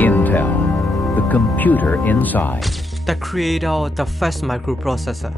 Intel, the computer inside. The creator of the first microprocessor.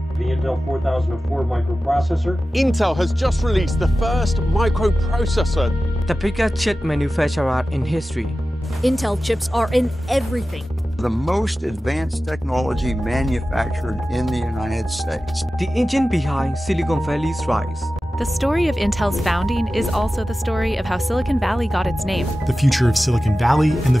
The Intel 4004 microprocessor. Intel has just released the first microprocessor. The biggest chip manufacturer in history. Intel chips are in everything. The most advanced technology manufactured in the United States. The engine behind Silicon Valley's rise. The story of Intel's founding is also the story of how Silicon Valley got its name. The future of Silicon Valley and the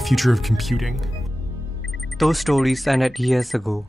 future of computing. Those stories ended years ago.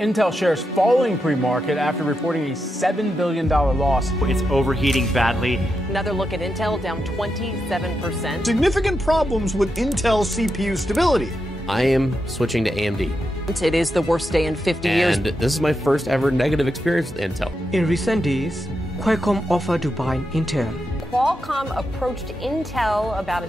Intel shares falling pre-market after reporting a $7 billion loss. It's overheating badly. Another look at Intel down 27%. Significant problems with Intel CPU stability. I am switching to AMD. It is the worst day in 50 and years. And this is my first ever negative experience with Intel. In recent days, Qualcomm offered to buy Intel. Qualcomm approached Intel about a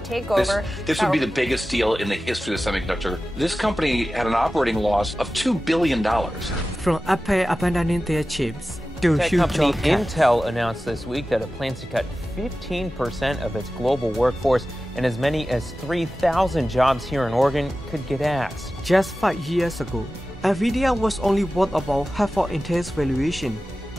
takeover. This, this would be the biggest deal in the history of the semiconductor. This company had an operating loss of $2 billion. From Apple abandoning their chips Tech company Intel announced this week that it plans to cut 15% of its global workforce, and as many as 3,000 jobs here in Oregon could get axed. Just five years ago, Nvidia was only worth about half of Intel's valuation.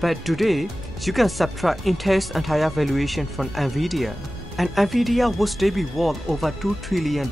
But today, you can subtract Intel's entire valuation from Nvidia, and Nvidia would still be worth over $2 trillion.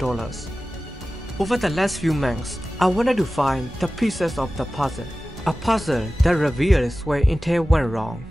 Over the last few months, I wanted to find the pieces of the puzzle, a puzzle that reveals where Intel went wrong.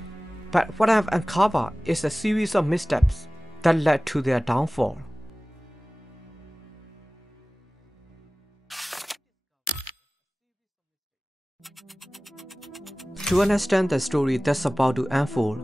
But what I've uncovered is a series of missteps that led to their downfall. To understand the story that's about to unfold,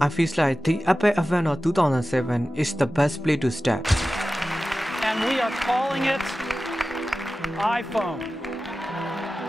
I feel like the Apple event of 2007 is the best place to start. And we are calling it iPhone.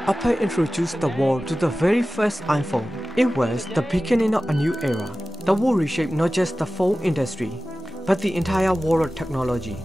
Apple introduced the world to the very first iPhone. It was the beginning of a new era that will reshape not just the phone industry, but the entire world of technology.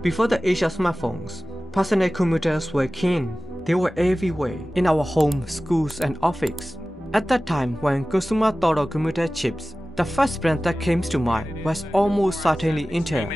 Before the of smartphones, personal computers were king. They were everywhere, in our homes, schools, and offices. At that time, when consumer thought of computer chips, the first brand that came to mind was almost certainly Intel.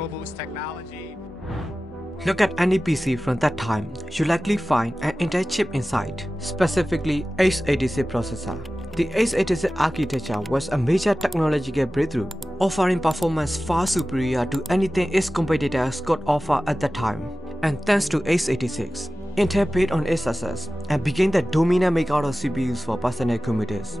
Look at any PC from that time, you likely find an Intel chip inside, specifically x86 processor. The x86 architecture was a major technological breakthrough, offering performance far superior to anything its competitors could offer at the time. And thanks to x86, Intel paid on its success and became the dominant maker of CPUs for personal computers.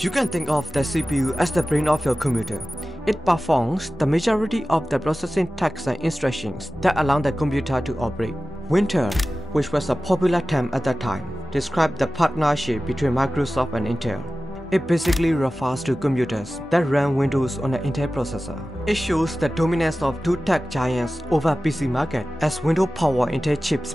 You can think of the CPU as the brain of your computer. It performs the majority of the processing tasks and instructions that allow the computer to operate. Wintel, which was a popular term at that time, described the partnership between Microsoft and Intel. It basically refers to computers that run Windows on an Intel processor. It shows the dominance of two tech giants over PC market as Windows power Intel chips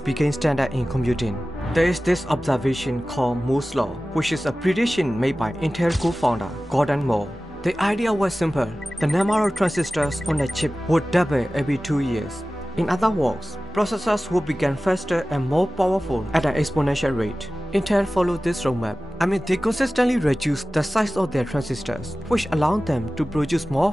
became standard in computing. There is this observation called Moore's Law, which is a prediction made by Intel co-founder Gordon Moore. The idea was simple. The number of transistors on a chip would double every two years. In other words, processors would become faster and more powerful at an exponential rate. Intel followed this roadmap. I mean, they consistently reduced the size of their transistors, which allowed them to produce more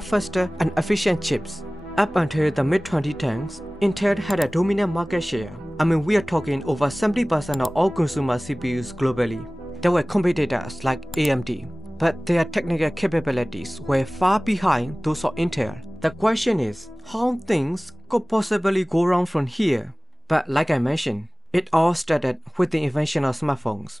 faster and efficient chips. Up until the mid-2010s, Intel had a dominant market share. I mean, we are talking over 70% of all consumer CPUs globally. There were competitors like AMD, but their technical capabilities were far behind those of Intel. The question is, how things could possibly go wrong from here? But like I mentioned, it all started with the invention of smartphones.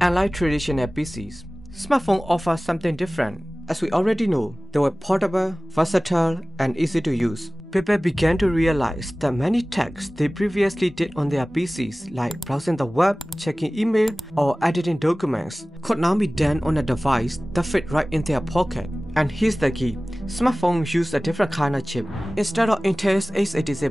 Unlike traditional PCs, smartphones offer something different. As we already know, they were portable, versatile, and easy to use. People began to realize that many tasks they previously did on their PCs, like browsing the web, checking email, or editing documents, could now be done on a device that fit right in their pocket. And here's the key, smartphones use a different kind of chip. Instead of Intel's x86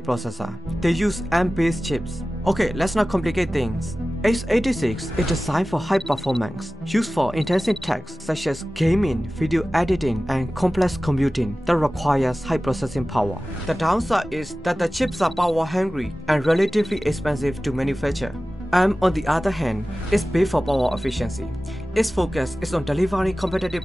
processor, they use ARM-based chips. Okay, let's not complicate things. X86 is designed for high performance, used for intensive tasks such as gaming, video editing, and complex computing that requires high processing power. The downside is that the chips are power hungry and relatively expensive to manufacture. ARM on the other hand is built for power efficiency. its focus is on delivering competitive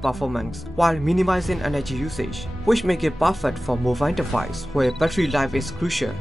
performance while minimizing energy usage, which make it perfect for mobile devices where battery life is crucial.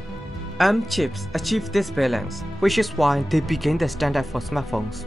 ARM chips achieve this balance, which is why they became the standard for smartphones.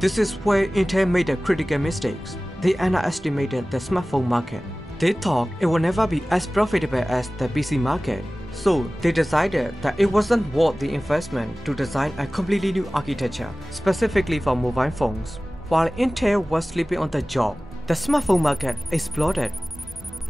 This is where Intel made a critical mistake. They underestimated the smartphone market. They thought it would never be as profitable as the PC market. So they decided that it wasn't worth the investment to design a completely new architecture specifically for mobile phones. While Intel was sleeping on the job, the smartphone market exploded.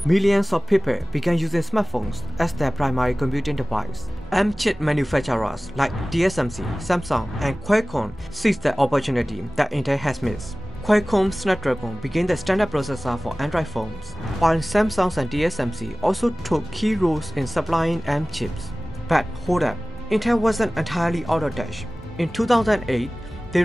Millions of people began using smartphones as their primary computing device. ARM chip manufacturers like TSMC, Samsung, and Qualcomm seized the opportunity that Intel has missed. Qualcomm Snapdragon became the standard processor for Android phones, while Samsung and TSMC also took key roles in supplying ARM chips. But hold up, Intel wasn't entirely out of touch. In 2008, they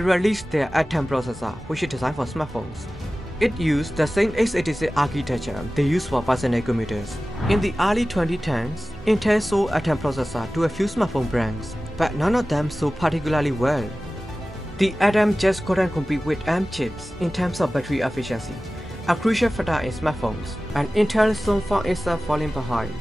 released their Atom processor, which is designed for smartphones. It used the same x86 architecture they used for personal computers. In the early 2010s, Intel sold Atom processor to a few smartphone brands, but none of them sold particularly well. The Atom just couldn't compete with ARM chips in terms of battery efficiency, a crucial factor in smartphones, and Intel soon found itself falling behind.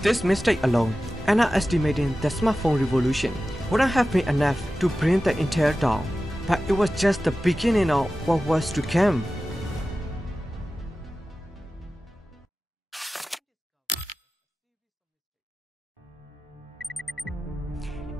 This mistake alone, and underestimating the smartphone revolution, wouldn't have been enough to bring the Intel down but it was just the beginning of what was to come.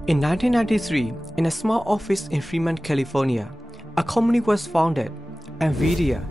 In 1993, in a small office in Fremont, California, a company was founded, NVIDIA.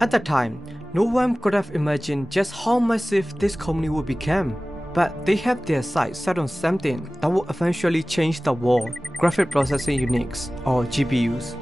At the time, no one could have imagined just how massive this company would become but they have their sights set on something that will eventually change the world, graphic processing units or GPUs.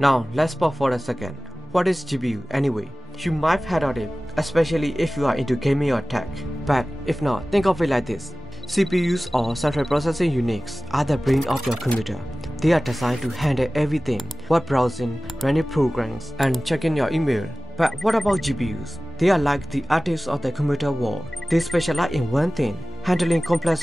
Now let's pause for a second. What is GPU anyway? You might have heard of it, especially if you are into gaming or tech. But if not, think of it like this. CPUs or central processing units are the brain of your computer. They are designed to handle everything, web browsing, running programs, and checking your email. But what about GPUs? They are like the artists of the computer world. They specialize in one thing, handling complex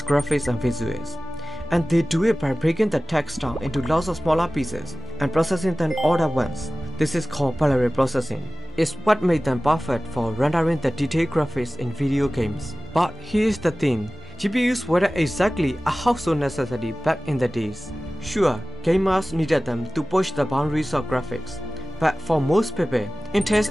graphics and visuals. And they do it by breaking the text down into lots of smaller pieces and processing them all at once. This is called parallel processing. It's what made them perfect for rendering the detailed graphics in video games. But here's the thing, GPUs weren't exactly a household necessity back in the days. Sure, gamers needed them to push the boundaries of graphics, but for most people, Intel's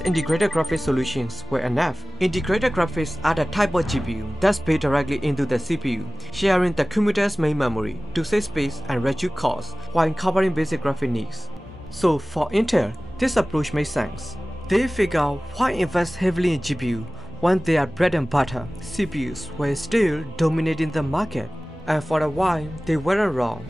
integrated graphics solutions were enough. Integrated graphics are the type of GPU that's built directly into the CPU, sharing the computer's main memory to save space and reduce costs while covering basic graphic needs. So for Intel, this approach makes sense. They figure out why invest heavily in GPU when their bread and butter CPUs were still dominating the market. And for a while, they weren't wrong.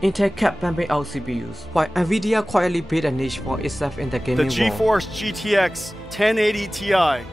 Intel kept pumping out CPUs, while Nvidia quietly built a niche for itself in the gaming The GeForce GTX 1080 Ti.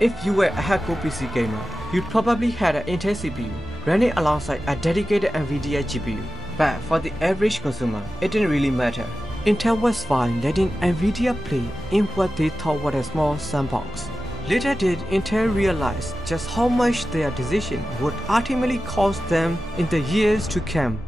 If you were a hardcore PC gamer, you'd probably had an Intel CPU running alongside a dedicated Nvidia GPU. But for the average consumer, it didn't really matter. Intel was fine letting Nvidia play in what they thought was a small sandbox. Later did Intel realize just how much their decision would ultimately cost them in the years to come.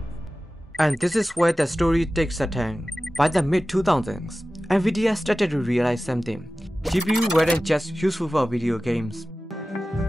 And this is where the story takes a turn. By the mid-2000s, Nvidia started to realize something. GPU weren't just useful for video games.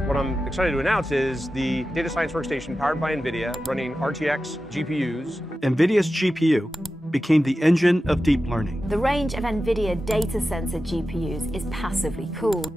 What I'm excited to announce is the data science workstation powered by NVIDIA running RTX GPUs. NVIDIA's GPU became the engine of deep learning. The range of NVIDIA data center GPUs is passively cooled.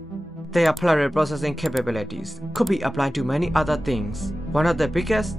Their parallel processing capabilities could be applied to many other things. One of the biggest,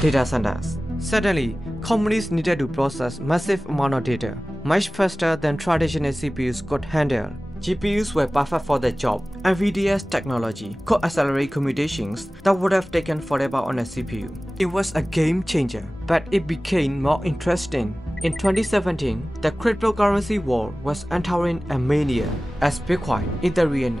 data centers. Suddenly, companies needed to process massive amount of data, much faster than traditional CPUs could handle. GPUs were perfect for the job. NVIDIA's technology could accelerate computations that would have taken forever on a CPU. It was a game changer, but it became more interesting in 2017, the cryptocurrency world was entering a mania as Bitcoin, Ethereum,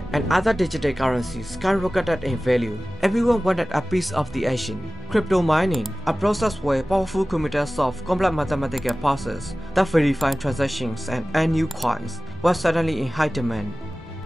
and other digital currencies skyrocketed in value. Everyone wanted a piece of the action. Crypto mining, a process where powerful computers solve complex mathematical puzzles that verify transactions and earn new coins, was suddenly in high demand.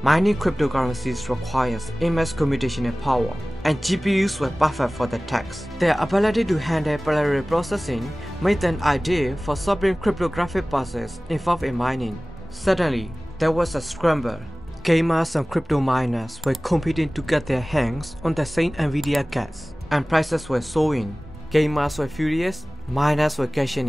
Mining cryptocurrencies requires immense computational power, and GPUs were perfect for the task. Their ability to handle parallel processing made them ideal for solving cryptographic puzzles involved in mining. Suddenly, there was a scramble. Gamers and crypto miners were competing to get their hands on the same Nvidia cards, and prices were soaring. Gamers were furious, miners were cashing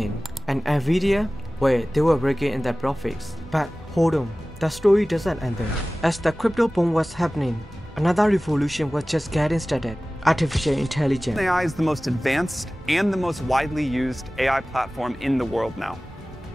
in, and Nvidia, well, they were breaking in their profits. But hold on, the story doesn't end there. As the crypto boom was happening, another revolution was just getting started. Artificial intelligence. AI is the most advanced and the most widely used AI platform in the world now.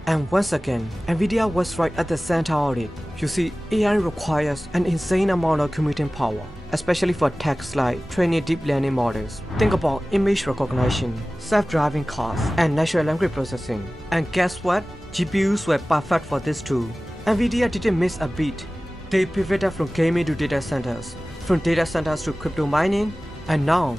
And once again, NVIDIA was right at the center of it. You see, AI requires an insane amount of computing power, especially for tasks like training deep learning models. Think about image recognition, self-driving cars, and natural language processing. And guess what? GPUs were perfect for this too. NVIDIA didn't miss a beat. They pivoted from gaming to data centers, from data centers to crypto mining, and now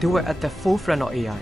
they were at the forefront of AI.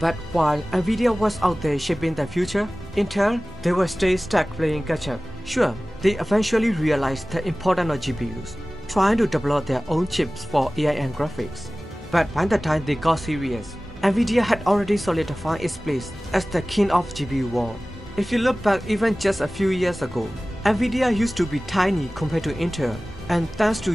But while Nvidia was out there shaping the future, Intel, they were still stuck playing catch-up. Sure, they eventually realized the importance of GPUs, trying to develop their own chips for AI and graphics. But by the time they got serious, Nvidia had already solidified its place as the king of GPU war. If you look back even just a few years ago, Nvidia used to be tiny compared to Intel, and thanks to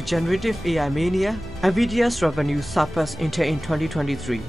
generative AI mania, Nvidia's revenue surpassed Intel in 2023.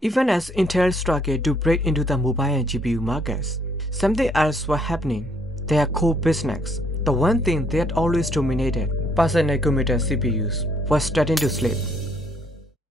Even as Intel struggled to break into the mobile and GPU markets, something else was happening. Their core business, the one thing they had always dominated, personal computer CPUs, was starting to slip.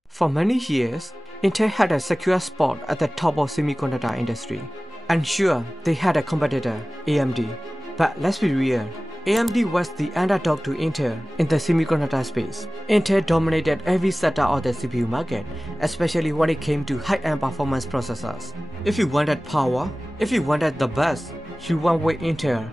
For many years, Intel had a secure spot at the top of semiconductor industry. And sure, they had a competitor, AMD. But let's be real, AMD was the underdog to Intel in the semiconductor space. Intel dominated every sector of the CPU market, especially when it came to high-end performance processors. If you wanted power, if you wanted the best, you went with Intel.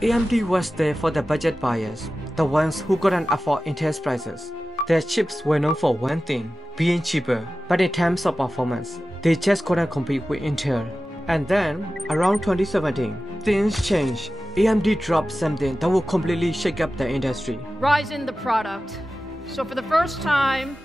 AMD was there for the budget buyers, the ones who couldn't afford Intel's prices. Their chips were known for one thing, being cheaper, but in terms of performance, they just couldn't compete with Intel. And then, around 2017, things changed. AMD dropped something that would completely shake up the industry. Ryzen the product. So for the first time,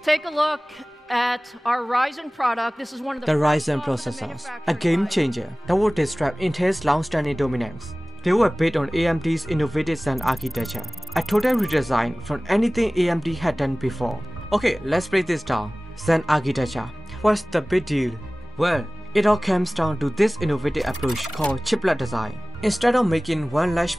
take a look at our Ryzen product. This is one of the, the Ryzen processors, a game changer that would disrupt Intel's long-standing dominance. They were built on AMD's innovative Zen architecture, a total redesign from anything AMD had done before. Okay, let's break this down. Zen architecture. What's the big deal? Well, it all comes down to this innovative approach called chiplet design. Instead of making one large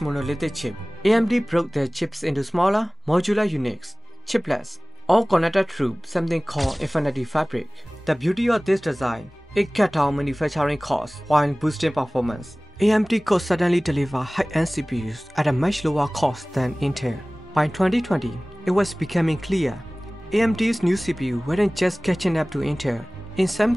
monolithic chip, AMD broke their chips into smaller, modular units, chiplets, all connected through something called Infinity Fabric. The beauty of this design, it cut down manufacturing costs while boosting performance. AMD could suddenly deliver high-end CPUs at a much lower cost than Intel. By 2020, it was becoming clear AMD's new CPU weren't just catching up to Intel. In some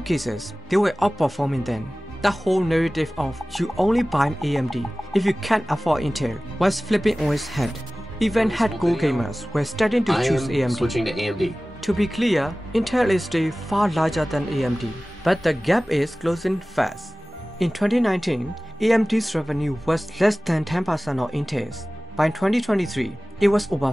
cases, they were outperforming them. The whole narrative of you only buy AMD if you can't afford Intel was flipping on its head. Even hardcore gamers were starting to I choose am AMD. switching to AMD. To be clear, Intel is still far larger than AMD, but the gap is closing fast. In 2019, AMD's revenue was less than 10% of Intel's. By 2023, it was over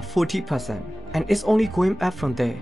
40%, and it's only going up from there.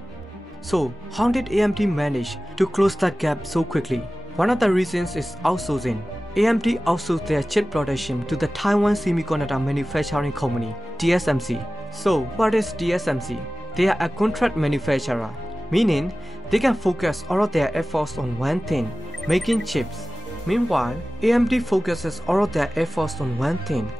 So, how did AMD manage to close that gap so quickly? One of the reasons is outsourcing. AMD outsourced their chip production to the Taiwan Semiconductor Manufacturing Company, TSMC. So, what is TSMC? They are a contract manufacturer, meaning they can focus all of their efforts on one thing, making chips. Meanwhile, AMD focuses all of their efforts on one thing,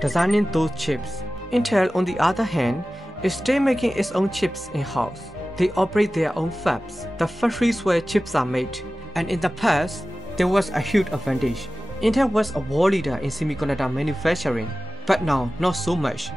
designing those chips. Intel, on the other hand, is still making its own chips in-house. They operate their own fabs, the factories where chips are made. And in the past, there was a huge advantage. Intel was a world leader in semiconductor manufacturing, but now not so much.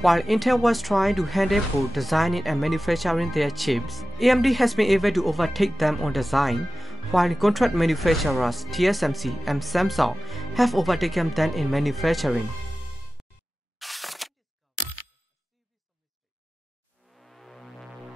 While Intel was trying to handle for designing and manufacturing their chips, AMD has been able to overtake them on design, while contract manufacturers TSMC and Samsung have overtaken them in manufacturing.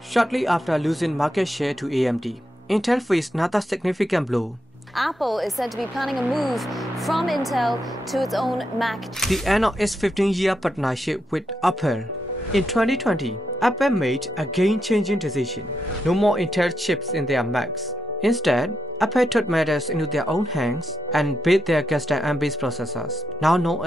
Shortly after losing market share to AMD, Intel faced another significant blow. Apple is said to be planning a move from Intel to its own Mac. The end of its 15-year partnership with Apple. In 2020, Apple made a game-changing decision. No more Intel chips in their Macs. Instead, Apple took matters into their own hands and built their custom ARM-based processors, now known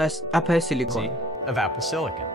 as Apple Silicon. Of Apple Silicon.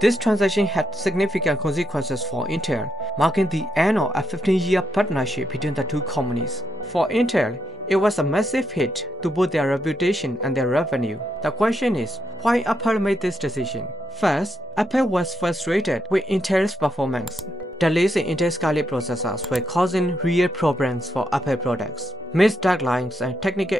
This transaction had significant consequences for Intel, marking the end of a 15-year partnership between the two companies. For Intel, it was a massive hit to both their reputation and their revenue. The question is, why Apple made this decision? First, Apple was frustrated with Intel's performance. Delays in Intel Skylake processors were causing real problems for Apple products. Missed deadlines and technical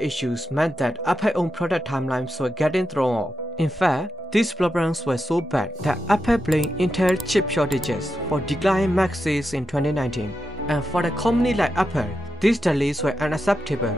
issues meant that Apple-own product timelines were getting thrown off. In fact, these problems were so bad that Apple blamed Intel chip shortages for declining Mac sales in 2019. And for a company like Apple, these delays were unacceptable.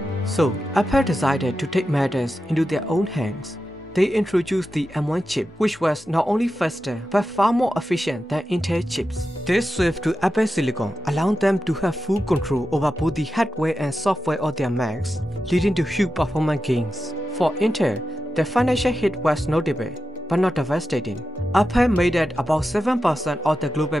So, Apple decided to take matters into their own hands. They introduced the M1 chip, which was not only faster but far more efficient than Intel chips. This switched to Apple Silicon, allowed them to have full control over both the hardware and software of their Macs, leading to huge performance gains. For Intel, the financial hit was notable, but not devastating. Apple made it about 7% of the global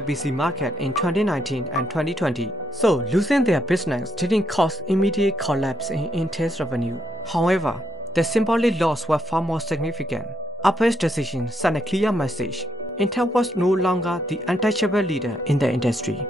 PC market in 2019 and 2020, so losing their business didn't cause immediate collapse in Intel's revenue. However, the symbolic loss was far more significant. Apple's decision sent a clear message. Intel was no longer the untouchable leader in the industry.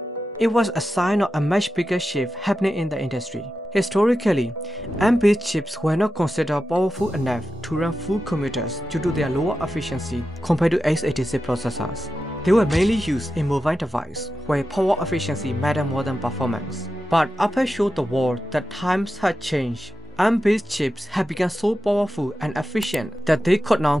It was a sign of a much bigger shift happening in the industry. Historically, ARM-based chips were not considered powerful enough to run full computers due to their lower efficiency compared to x86 processors. They were mainly used in mobile devices, where power efficiency mattered more than performance. But Apple showed the world that times had changed ARM-based chips have become so powerful and efficient that they could now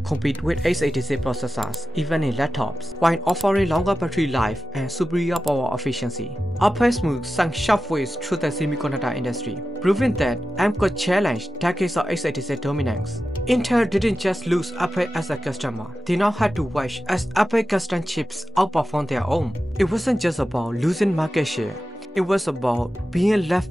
compete with x86 processors even in laptops, while offering longer battery life and superior power efficiency. Apple's move sank sharpways through the semiconductor industry, proving that ARM could challenge decades of x86 dominance. Intel didn't just lose Apple as a customer, they now had to watch as Apple custom chips outperformed their own. It wasn't just about losing market share, it was about being left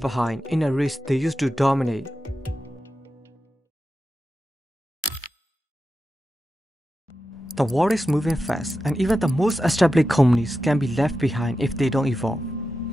behind in a race they used to dominate. The world is moving fast and even the most established companies can be left behind if they don't evolve.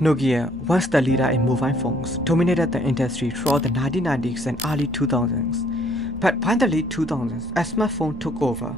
Nokia was the leader in mobile phones, dominated the industry throughout the 1990s and early 2000s. But by the late 2000s, as smartphone took over,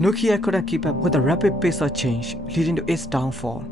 Nokia couldn't keep up with the rapid pace of change, leading to its downfall.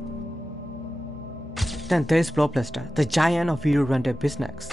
Then there's Blockbuster, the giant of video rental business.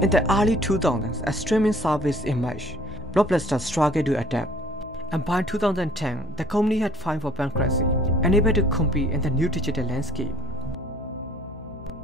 In the early 2000s, a streaming service emerged. Blockbuster struggled to adapt and by 2010, the company had filed for bankruptcy, unable to compete in the new digital landscape.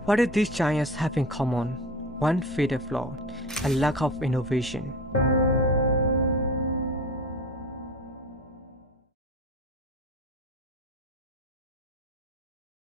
What did these giants have in common? One fatal flaw, a lack of innovation.